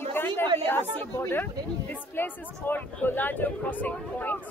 Uganda-DRC border. This place is called Golajo Crossing Point,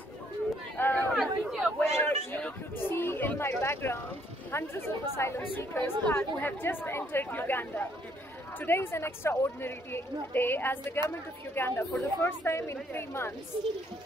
um, where you could see in my background hundreds of asylum seekers who have just entered Uganda. Today is an extraordinary day, day, as the government of Uganda, for the first time in three months,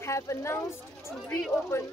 have announced to reopen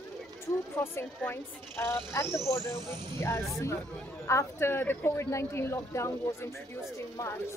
two crossing points uh, at the border with DRC after the COVID-19 lockdown was introduced in March.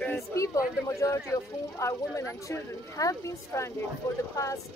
These people, the majority of whom are women and children, have been stranded for the past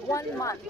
one month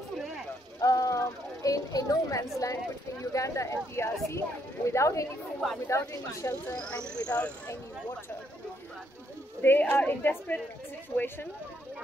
in a no man's land between Uganda and DRC without any food, without any shelter and without any water. They are in desperate situation.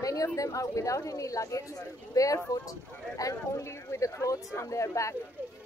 Many of them are without any luggage, barefoot and only with the clothes on their back.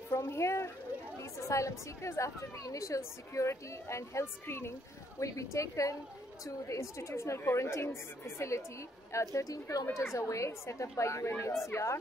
From here, these asylum seekers, after the initial security and health screening, will be taken to the institutional quarantine facility uh, 13 kilometers away set up by UNHCR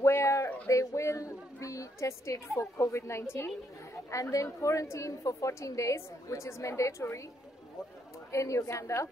where they will be tested for COVID-19 and then quarantined for 14 days which is mandatory in Uganda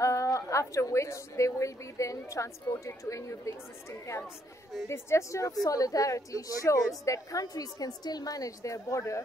uh, after which they will be then transported to any of the existing camps. This gesture of solidarity shows that countries can still manage their border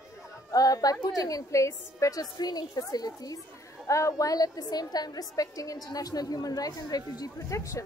uh, by putting in place better screening facilities uh, while at the same time respecting international human rights and refugee protection.